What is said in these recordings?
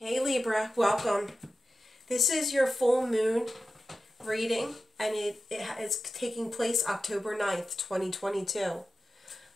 Hey Libra, welcome. This is your full moon reading and it, it is taking place October 9th, 2022.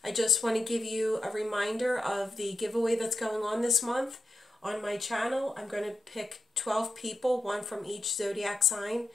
I just want to give you a reminder of the giveaway that's going on this month on my channel. I'm going to pick 12 people, one from each zodiac sign,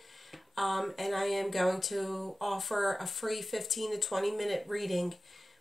um, and I am going to offer a free 15 to 20 minute reading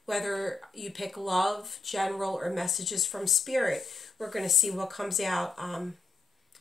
whether you pick love, general, or messages from spirit. We're going to see what comes out um,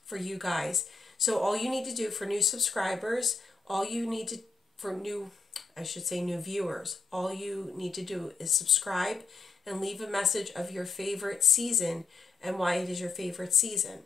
for you guys. So all you need to do for new subscribers, all you need to, for new, I should say new viewers, all you need to do is subscribe and leave a message of your favorite season and why it is your favorite season.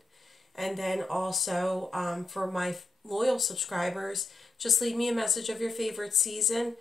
And then also um, for my loyal subscribers, just leave me a message of your favorite season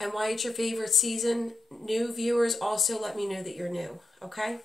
and why it's your favorite season. New viewers also let me know that you're new, okay?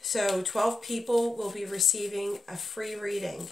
So 12 people will be receiving a free reading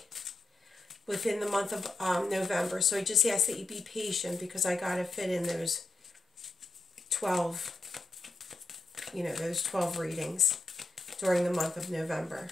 within the month of um, November. So I just ask that you be patient because I got to fit in those 12, you know, those 12 readings during the month of November.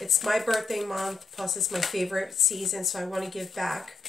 It's my birthday month, plus it's my favorite season, so I want to give back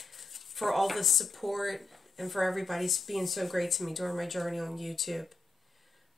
for all the support and for everybody being so great to me during my journey on YouTube.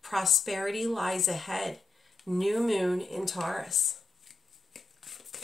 Prosperity lies ahead. New moon in Taurus.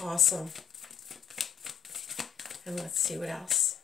Awesome. And let's see what else.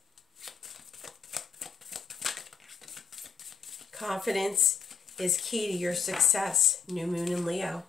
Confidence is key to your success. New moon in Leo.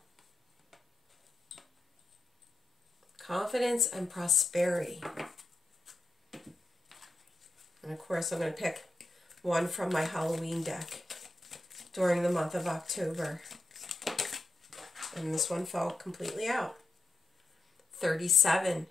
Confidence and prosperity. Of course, I'm going to pick one from my Halloween deck during the month of October. And this one fell completely out. 37.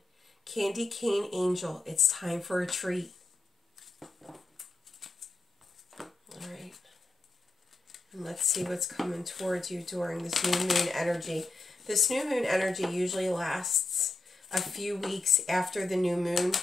Candy Cane Angel. It's time for a treat. Alright. And let's see what's coming towards you during this new moon energy. This new moon energy usually lasts a few weeks after the new moon.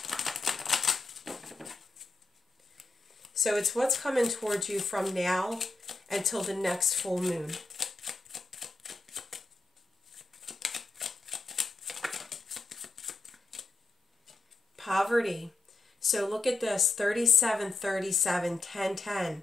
So it's what's coming towards you from now until the next full moon. Poverty. So look at this 37, 37, 10, 10.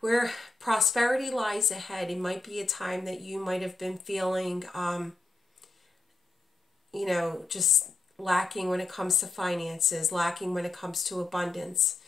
Where prosperity lies ahead, it might be a time that you might have been feeling, um, you know, just lacking when it comes to finances, lacking when it comes to abundance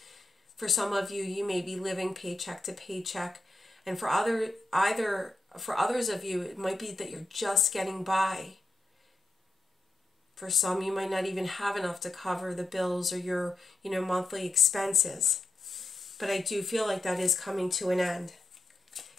for some of you, you may be living paycheck to paycheck. And for other either for others of you, it might be that you're just getting by. For some, you might not even have enough to cover the bills or your, you know, monthly expenses. But I do feel like that is coming to an end.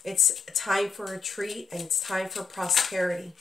It's time for a treat and it's time for prosperity.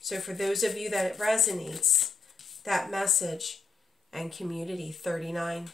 So for those of you that it resonates, that message and community 39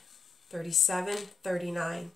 37, 39.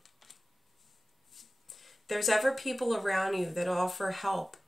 There's ever people around you that offer help.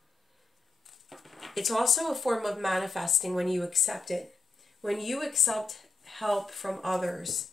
It's also a form of manifesting when you accept it. When you accept help from others,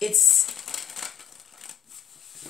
it's,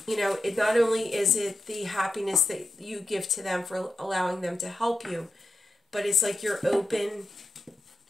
you know, it not only is it the happiness that you give to them for allowing them to help you, but it's like you're open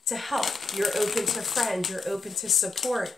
to help. You're open to friends. You're open to support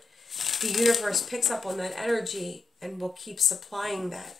the universe picks up on that energy and will keep supplying that.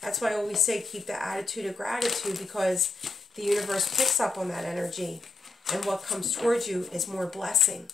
That's why I always say keep the attitude of gratitude because the universe picks up on that energy and what comes towards you is more blessing.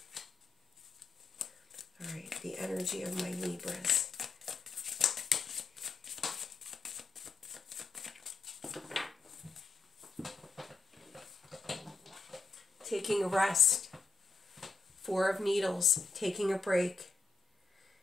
All right, the energy of my Libras. Taking a rest. Four of Needles, taking a break.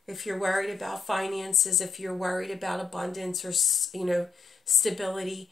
If you're worried about finances, if you're worried about abundance or, you know, stability,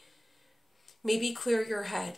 maybe clear your head.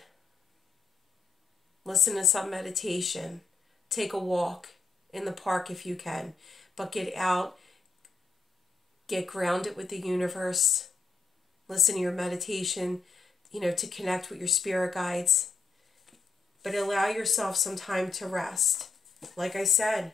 Listen to some meditation. Take a walk in the park if you can. But get out, get grounded with the universe. Listen to your meditation, you know, to connect with your spirit guides. But allow yourself some time to rest. Like I said,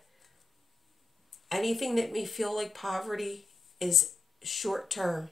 anything that may feel like poverty is short term.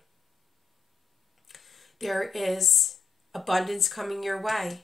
There is abundance coming your way,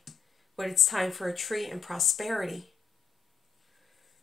but it's time for a treat and prosperity.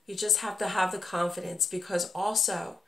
You just have to have the confidence because also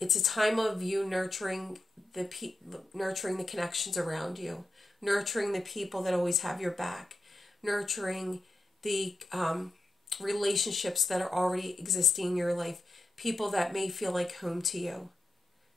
it's a time of you nurturing the pe- nurturing the connections around you, nurturing the people that always have your back, nurturing the um, relationships that are already existing in your life, people that may feel like home to you.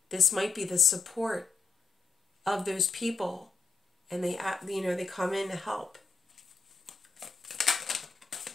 This might be the support of those people, and they you know they come in to help.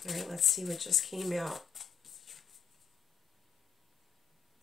All right, let's see what just came out.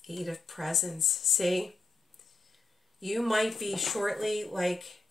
Eight of Presents. See, you might be shortly like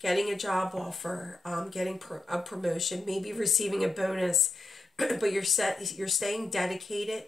getting a job offer, um, getting a promotion, maybe receiving a bonus, but you're set. You're staying dedicated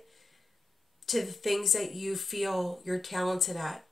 to the things that you feel you're talented at.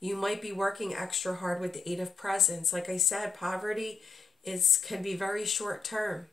You might be working extra hard with the Eight of Presents. Like I said, poverty is can be very short term.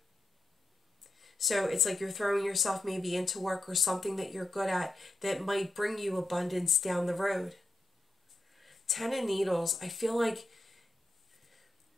So it's like you're throwing yourself maybe into work or something that you're good at that might bring you abundance down the road. Ten of Needles, I feel like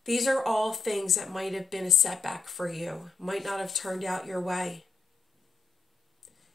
these are all things that might have been a setback for you, might not have turned out your way.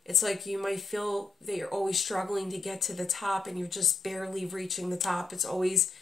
It's like you might feel that you're always struggling to get to the top and you're just barely reaching the top. It's always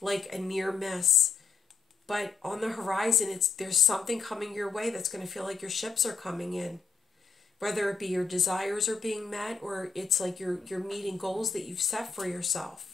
like a near miss but on the horizon it's there's something coming your way that's going to feel like your ships are coming in whether it be your desires are being met or it's like you're you're meeting goals that you've set for yourself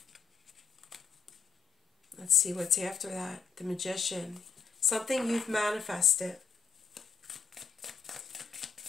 let's see what's after that? The magician. Something you've manifested.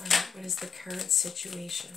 All right what is the current situation?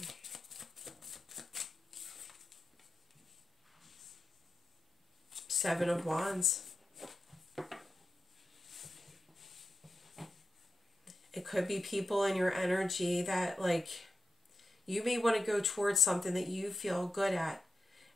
Seven of wands. It could be people in your energy that, like, you may want to go towards something that you feel good at.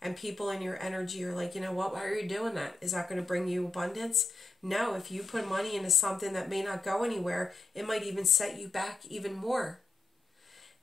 And people in your energy are like, you know what? Why are you doing that? Is that going to bring you abundance? No, if you put money into something that may not go anywhere, it might even set you back even more.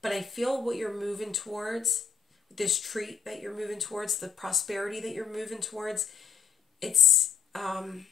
But I feel what you're moving towards, this treat that you're moving towards, the prosperity that you're moving towards, it's, um,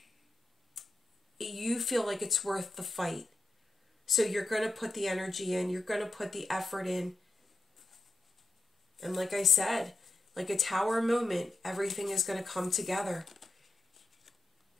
you feel like it's worth the fight so you're going to put the energy in, you're going to put the effort in. And like I said, like a tower moment, everything is going to come together.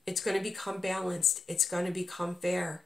It's going to become balanced, it's going to become fair.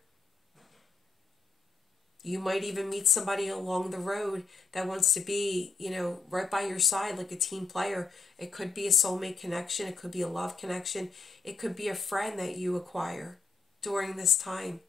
You might even meet somebody along the road that wants to be, you know, right by your side like a team player. It could be a soulmate connection, it could be a love connection, it could be a friend that you acquire during this time.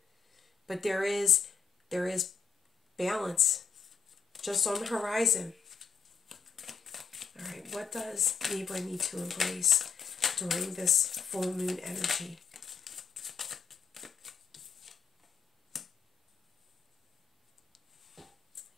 But there is there is balance just on the horizon. All right, what does Libra need to embrace during this full moon energy?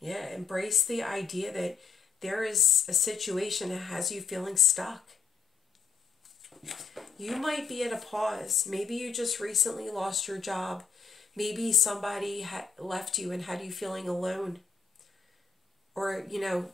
Yeah, embrace the idea that there is a situation that has you feeling stuck. You might be at a pause. Maybe you just recently lost your job Maybe somebody left you and had you feeling alone. Or, you know,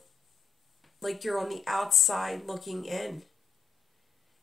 like you're on the outside looking in.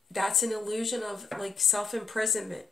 That's an illusion of like self imprisonment.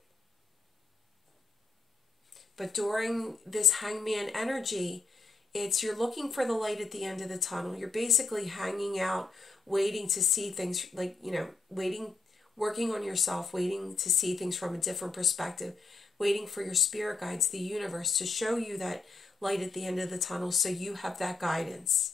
But during this hangman energy, it's you're looking for the light at the end of the tunnel. You're basically hanging out, waiting to see things like, you know, waiting, working on yourself, waiting to see things from a different perspective waiting for your spirit guides, the universe, to show you that light at the end of the tunnel so you have that guidance.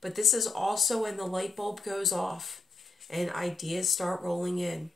But this is also when the light bulb goes off and ideas start rolling in.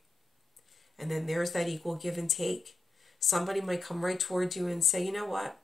And then there's that equal give and take. Somebody might come right towards you and say, you know what?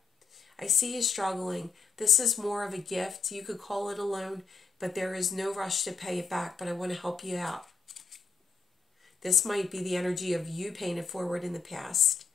I see you struggling. This is more of a gift. You could call it a loan, but there is no rush to pay it back, but I want to help you out. This might be the energy of you paying it forward in the past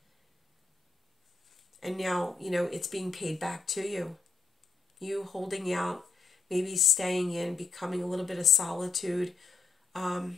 and now you know it's being paid back to you you holding out maybe staying in becoming a little bit of solitude um,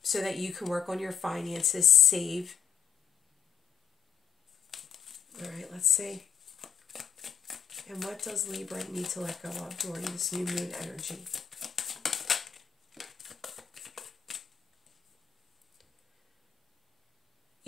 so that you can work on your finances save all right let's see and what does libra need to let go of during this new moon energy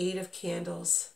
Eight of Candles.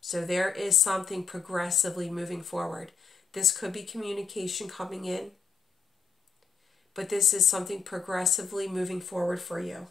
So there is something progressively moving forward. This could be communication coming in, but this is something progressively moving forward for you.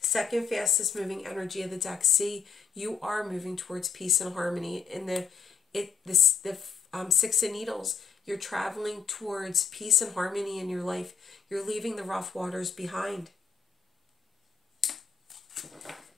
Second fastest moving energy of the deck. See, you are moving towards peace and harmony. In the it this the um, six of needles, you're traveling towards peace and harmony in your life. You're leaving the rough waters behind.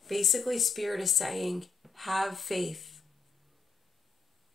Basically, Spirit is saying, have faith.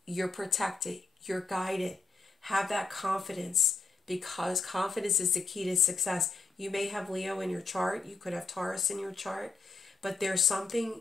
You're protected. You're guided. Have that confidence because confidence is the key to success. You may have Leo in your chart, you could have Taurus in your chart, but there's something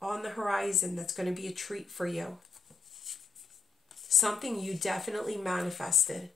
on the horizon that's going to be a treat for you. Something you definitely manifested.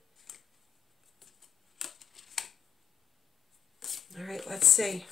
All right, let's see.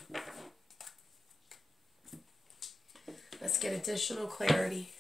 Let's get additional clarity.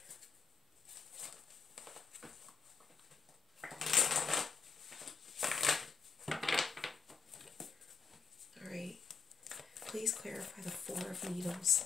Please clarify the Four of Needles.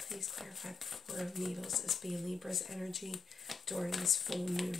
Please clarify the Four of Needles as being Libra's energy during this full moon.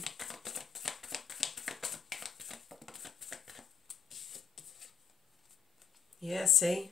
Yeah, see?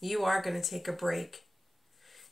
You are going to take a break.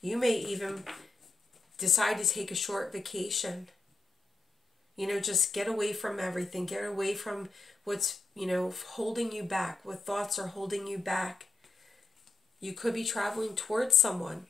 You may even decide to take a short vacation. You know, just get away from everything. Get away from what's, you know, holding you back, what thoughts are holding you back. You could be traveling towards someone.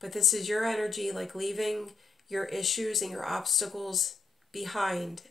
But this is your energy, like leaving your issues and your obstacles behind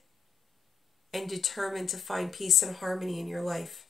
and determined to find peace and harmony in your life.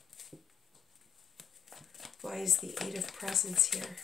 Why is the Eight of Presents here?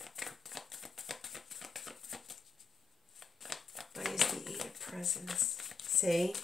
Why is the Eight of Presents? See?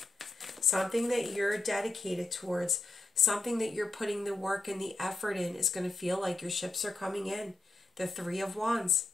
Something that you're dedicated towards, something that you're putting the work and the effort in is going to feel like your ships are coming in. The Three of Wands.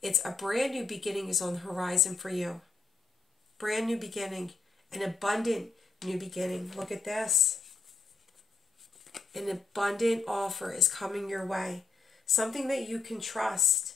It's a brand new beginning is on the horizon for you. Brand new beginning, an abundant new beginning. Look at this. An abundant offer is coming your way. Something that you can trust.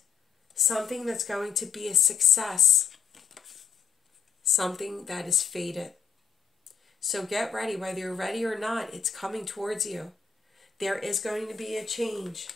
Something that's going to be a success. Something that is fated. So get ready, whether you're ready or not, it's coming towards you. There is going to be a change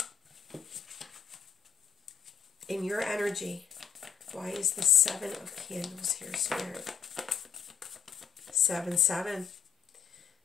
in your energy. Why is the Seven of Candles here, Spirit? Seven, seven.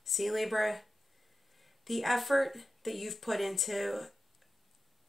See, Libra, the effort that you've put into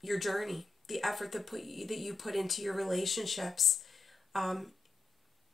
your journey, the effort that put you, that you put into your relationships, um,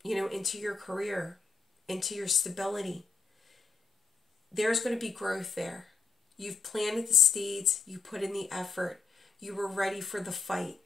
you know, into your career, into your stability, there's going to be growth there. You've planted the seeds, you put in the effort, you were ready for the fight,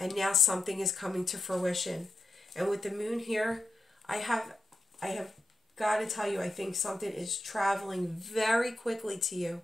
and now something is coming to fruition. And with the moon here, I have I have got to tell you, I think something is traveling very quickly to you.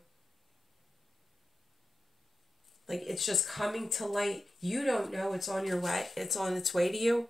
Like it's just coming to light. You don't know it's on your way, it's on its way to you.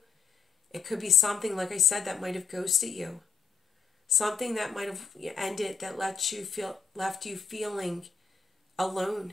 It could be something, like I said, that might have ghosted you something that might have ended that let you feel left you feeling alone.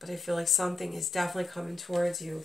But i feel like something is definitely coming towards you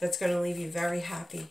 that's going to leave you very happy.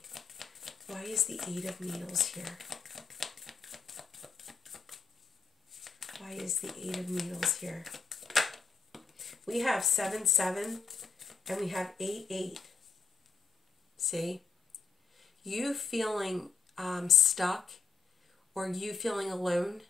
Why is the eight of needles here? Why is the eight of needles here? We have seven seven and we have eight eight See? You feeling um, stuck or you feeling alone,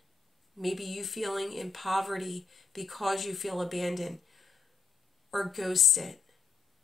maybe you feeling in poverty because you feel abandoned or ghosted.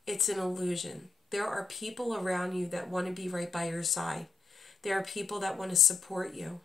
It's an illusion. There are people around you that want to be right by your side. There are people that want to support you.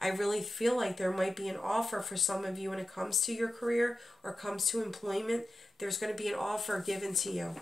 I really feel like there might be an offer for some of you when it comes to your career or comes to employment. There's going to be an offer given to you.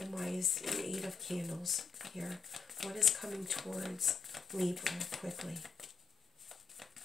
And why is the Eight of Candles here? What is coming towards Libra quickly?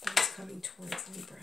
What is coming towards Libra?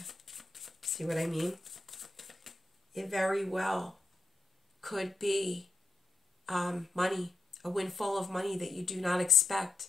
See what I mean? It very well could be um, money, a windfall of money that you do not expect.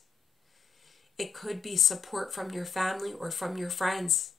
It could be support from your family or from your friends.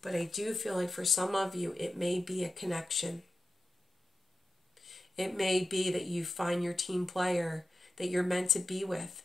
But I do feel like for some of you, it may be a connection. It may be that you find your team player that you're meant to be with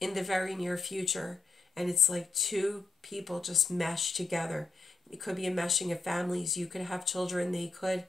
in the very near future. And it's like two people just mesh together. It could be a meshing of families. You could have children. They could,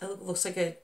it looks like a,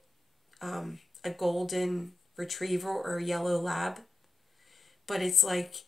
um, a golden retriever or a yellow lab. But it's like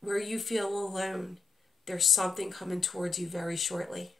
where you feel alone, there's something coming towards you very shortly.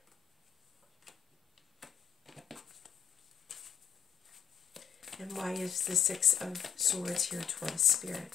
And why is the Six of Swords here towards Spirit?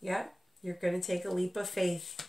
Yeah, you're going to take a leap of faith.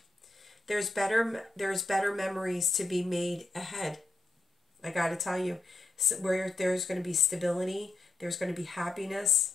There's better there's better memories to be made ahead. I got to tell you, where there's going to be stability, there's going to be happiness.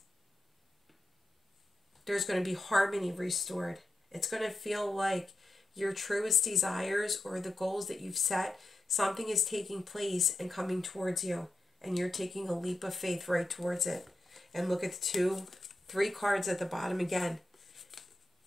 There's going to be harmony restored. It's going to feel like your truest desires or the goals that you've set Something is taking place and coming towards you, and you're taking a leap of faith right towards it. And look at the two, three cards at the bottom again.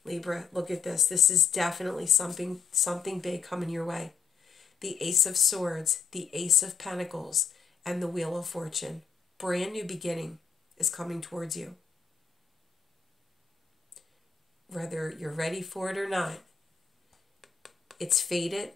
Libra, look at this. This is definitely something something big coming your way. The Ace of Swords, the Ace of Pentacles, and the Wheel of Fortune. Brand new beginning is coming towards you. Whether you're ready for it or not, it's fated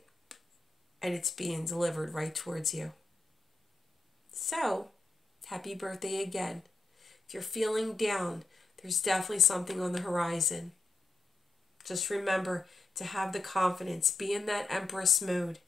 and it's being delivered right towards you. So, happy birthday again. If you're feeling down, there's definitely something on the horizon. Just remember to have the confidence, be in that Empress mode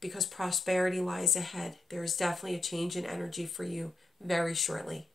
because prosperity lies ahead. There is definitely a change in energy for you very shortly.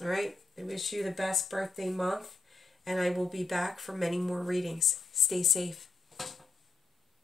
All right, I wish you the best birthday month, and I will be back for many more readings. Stay safe.